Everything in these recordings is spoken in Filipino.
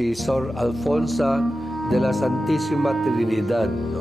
si Sor Alfonsa de la Santisima Trinidad. No?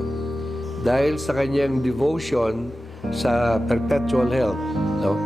Dahil sa kanyang devotion sa perpetual health, no?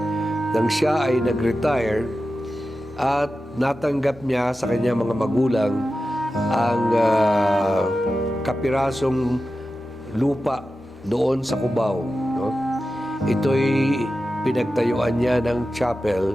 nang siya ay nag-retire at natanggap niya sa kanyang mga magulang ang ah, kapirasong lupa doon sa Cubao. No? Ito'y pinagtayuan niya ng chapel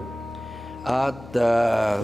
at ah,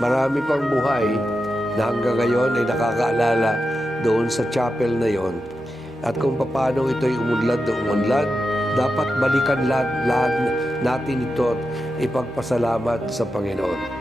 marami pang buhay na hanggang ngayon ay nakakaalala doon sa chapel na yon. At kung paano ito'y umunlad na umunlad, dapat balikan lahat, lahat natin ito at ipagpasalamat sa Panginoon.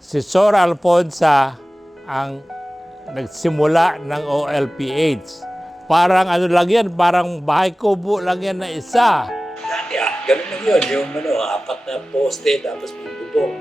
Si Sor Alfonsa ang nagsimula ng OLPH. Parang ano lang yan, parang bahay kubo lang yan na isa. Dati ah, ganun lang yun. Yung ano, apat na poste, tapos may bubong.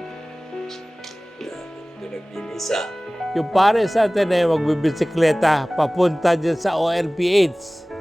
Doon nagbibisa. Yung pare sa atin ay magbibisikleta papunta dyan sa OLPH.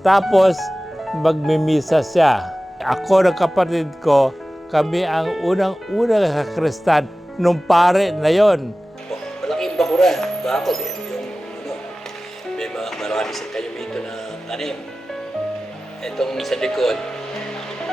Tapos magmimisa siya. Ako ng kapatid ko, kami ang unang-unang kakristan nung pare na yon. Oh, Malaking bakuran. Bakod eh. Yung ano, may mga marami sa kayo dito na tanim. Itong sa likod,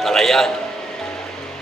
palayan.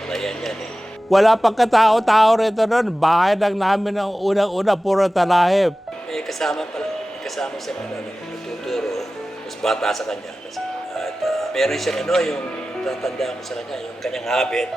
Palayan yan eh. Wala pang katao-tao rito noon. Bahay lang namin ang unang-una, puro talahib. May kasama pala, may kasama sa ano, nagtuturo. Mas bata sa kanya kasi. At ah, meron siya ano, yung tatanda ko sa kanya, yung kanyang habit.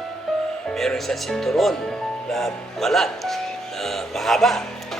Meron siyang sinturon na balat, na mahaba.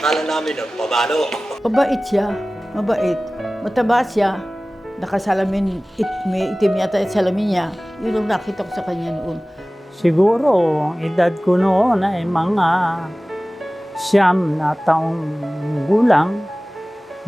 Akala namin nun, pamalo. Mabait siya, mabait. Mataba siya. Nakasalamin, it, may itim yata yung salamin niya. Yun ang nakita ko sa kanya noon. Siguro, ang edad ko noon ay mga siyam na taong gulang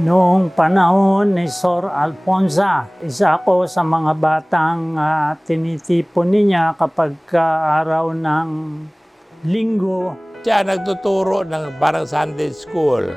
noong panahon ni Sor Alfonsa. Isa ako sa mga batang ah, tinitipon niya kapag ka araw ng linggo. Siya nagtuturo ng parang Sunday school.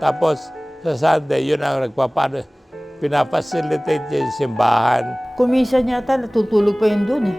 Tapos sa Sunday, yun ang nagpapano, pinapacilitate niya yung simbahan. Kuminsan yata, natutulog pa yun doon eh.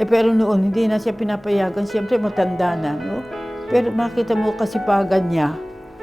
Eh pero noon, hindi na siya pinapayagan. Siyempre, matanda na, no? Pero makita mo kasipagan niya,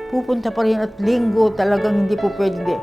pupunta pa rin at linggo talagang hindi po pwede. Hindi.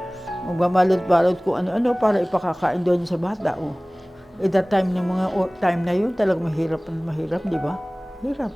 Magbabalot-balot kung ano-ano para ipakakain doon sa bata. Oh. Eh, that time ng mga time na yun, talagang mahirap na mahirap, di ba? Hirap.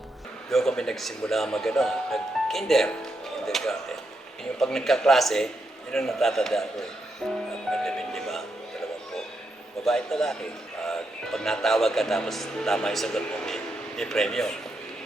Doon kami nagsimula mag ano, nag-kinder, kindergarten. Yung pag nagkaklase, yun ang natatanda ko eh. At Malabing lima, dalawang po. Babae at lalaki. At pag natawag ka tapos tama yung sagot mo, may, may premyo.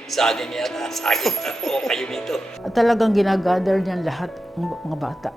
Saging yata, saging. Oo, kayo dito. At talagang ginagather niyan lahat ng mga bata.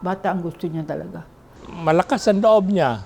Bata ang gusto niya talaga. Malakas ang loob niya.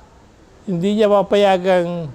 Hindi niya mapayagang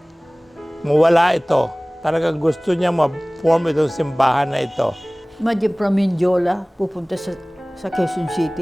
mawala ito. Talagang gusto niya ma-form itong simbahan na ito. Imagine from Mindiola, pupunta sa, sa Quezon City.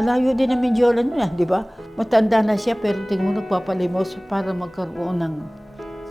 Malayo din ang Mindiola niya, di ba? Matanda na siya, pero tingin mo nagpapalimos para magkaroon ng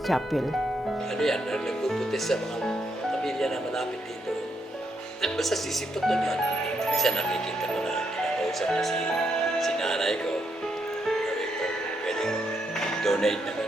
chapel. Ano yan, nagpupuntis sa mga pamilya na malapit dito. Basta sisipot nun yan. Minsan nakikita ko na kinakausap na si, si nanay ko. Sabi ko, pwede donate ng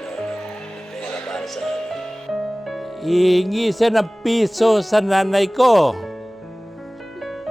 Ihingi siya ng piso sa nanay ko.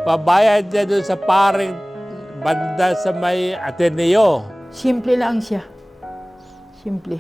Pabayad niya doon sa paring banda sa may Ateneo. Simple lang siya. Simple.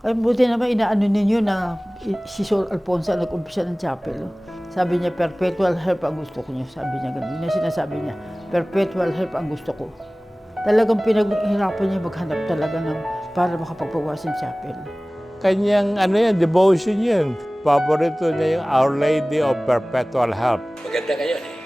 Kaya buti naman inaano ninyo na si Sir Alfonso nag-umpisa ng chapel. Sabi niya, perpetual help ang gusto ko niya. Sabi niya ganun. Yun sinasabi niya, perpetual help ang gusto ko. Talagang pinaghirapan niya maghanap talaga ng para makapagpawas ng chapel. Kanyang ano yan, devotion yun. Paborito niya yung Our Lady of Perpetual Help. Maganda ngayon eh.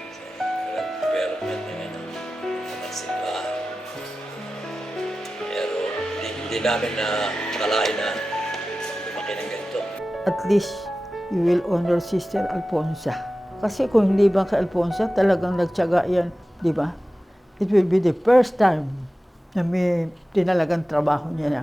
Development ng ano, ng simbahan. Pero hindi, hindi namin na kalain na lumaki ng ganito. At least, you will honor Sister Alfonsa. Kasi kung hindi ba kay Alfonsa, talagang nagtyaga yan, di ba? it will be the first time na may tinalagang trabaho niya na.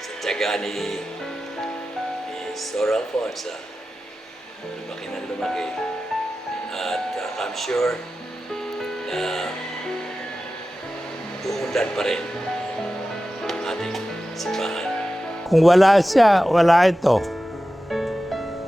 Sa tiyaga ni, Sor Alfonso, lumaki ng lumaki. At uh, I'm sure na uundan pa rin ating simbahan. Kung wala siya, wala ito.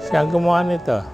Siya gumawa nito.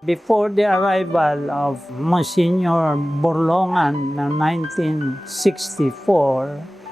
Before the arrival of Monsignor Borlongan na 1964,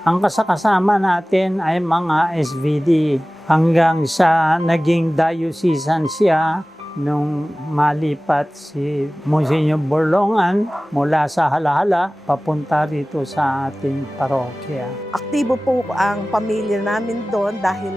ang kasakasama natin ay mga SVD hanggang sa naging diocesan siya nung malipat si Monsignor Borlongan mula sa Halahala papunta rito sa ating parokya. aktibo po ang pamilya namin doon dahil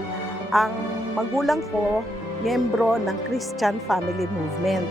ang magulang ko miyembro ng Christian Family Movement.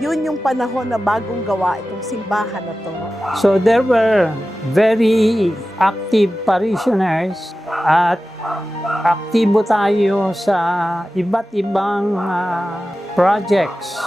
Yun yung panahon na bagong gawa itong simbahan na to. So there were very active parishioners at aktibo tayo sa iba't ibang ah, projects.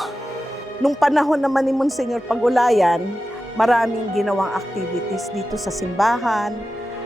Nung panahon naman ni Monsignor Pagulayan, maraming ginawang activities dito sa simbahan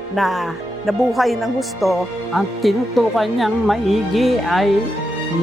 na nabuhay ng gusto. Ang tinutukan niyang maigi ay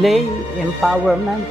lay empowerment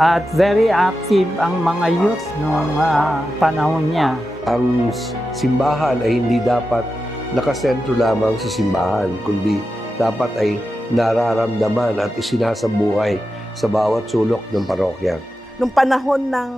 at very active ang mga youth noong ah, panahon niya. Ang simbahan ay hindi dapat nakasentro lamang sa simbahan, kundi dapat ay nararamdaman at isinasabuhay sa bawat sulok ng parokya. Nung panahon ng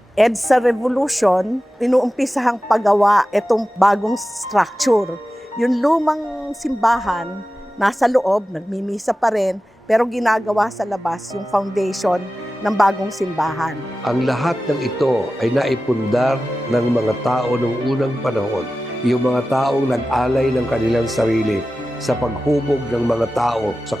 EDSA Revolution, inuumpisahang paggawa itong bagong structure. Yung lumang simbahan, nasa loob, nagmimisa pa rin, pero ginagawa sa labas yung foundation ng bagong simbahan. Ang lahat ng ito ay naipundar ng mga tao noong unang panahon. Yung mga taong nag-alay ng kanilang sarili sa paghubog ng mga tao sa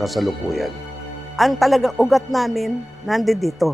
kasalukuyan. Ang talagang ugat namin, nandito dito.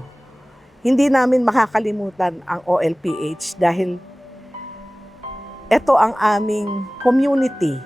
Hindi namin makakalimutan ang OLPH dahil ito ang aming community.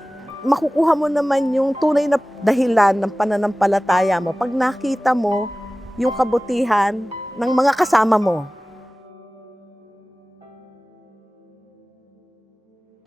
Makukuha mo naman yung tunay na dahilan ng pananampalataya mo pag nakita mo yung kabutihan ng mga kasama mo.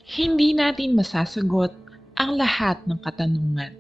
Hindi natin masasagot ang lahat ng katanungan.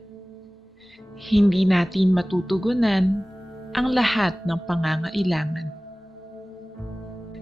Hindi natin matutugunan ang lahat ng pangangailangan.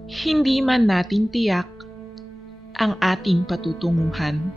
Hindi man natin tiyak ang ating patutunguhan.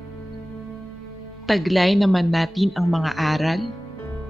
Taglay naman natin ang mga aral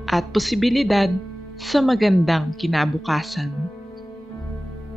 at posibilidad sa magandang kinabukasan.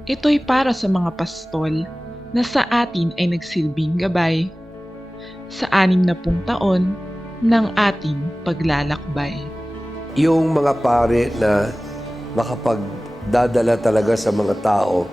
Ito'y para sa mga pastol na sa atin ay nagsilbing gabay sa anim na pung taon ng ating paglalakbay. Yung mga pare na makapagdadala talaga sa mga tao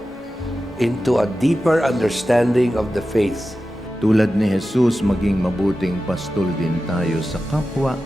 into a deeper understanding of the faith. Tulad ni Jesus, maging mabuting pastol din tayo sa kapwa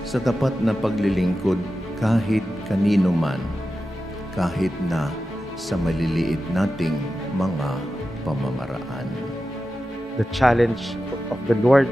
sa tapat na paglilingkod kahit kanino man, kahit na sa maliliit nating mga pamamaraan. the challenge of the Lord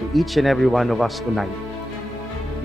to each and every one of us tonight.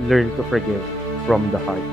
Learn to forgive from the heart.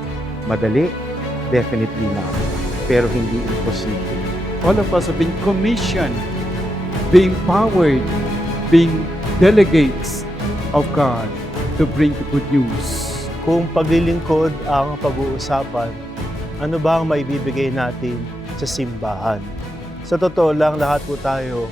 Madali? Definitely not. Pero hindi imposible. all of us have been commissioned, being powered, being delegates of God to bring the good news. Kung paglilingkod ang pag-uusapan, ano ba ang maibibigay natin sa simbahan? Sa totoo lang, lahat po tayo,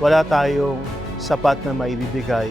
wala tayong sapat na maibibigay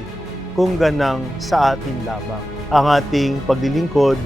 kung ganang sa atin lamang. Ang ating paglilingkod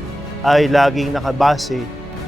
ay laging nakabase,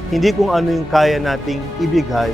hindi kung ano yung kaya nating ibigay,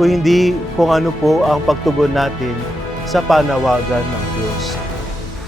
kung hindi kung ano po ang pagtugon natin sa panawagan ng Diyos.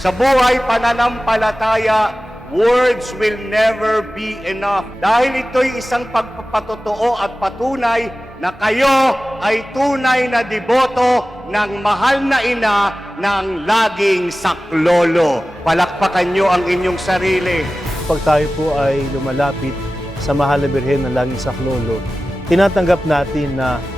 Sa buhay pananampalataya, words will never be enough. Dahil ito'y isang pagpapatotoo at patunay na kayo ay tunay na deboto ng mahal na ina ng laging saklolo. Palakpakan nyo ang inyong sarili. pag tayo po ay lumalapit sa mahal na birhen ng langit sa Klolo, tinatanggap natin na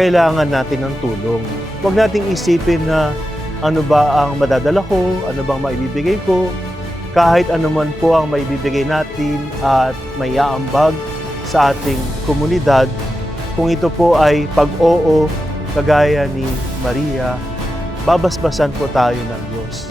kailangan natin ng tulong. Huwag nating isipin na ano ba ang madadala ko, ano bang maibibigay ko. kahit anuman po ang maibibigay natin at may aambag sa ating komunidad, kung ito po ay pag-oo kagaya ni Maria, babasbasan po tayo ng Diyos.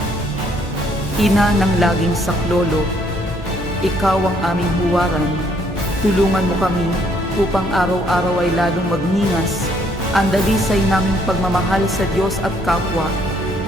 Ina ng laging saklolo, ikaw ang aming huwaran. Tulungan mo kami upang araw-araw ay lalong magningas ang dalisay naming pagmamahal sa Diyos at kapwa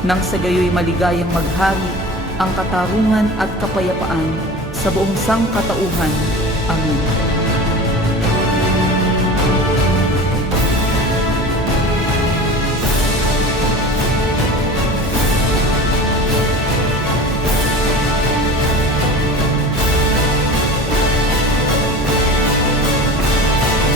nang sa gayoy maligayang maghari ang katarungan at kapayapaan sa buong sangkatauhan. Amen.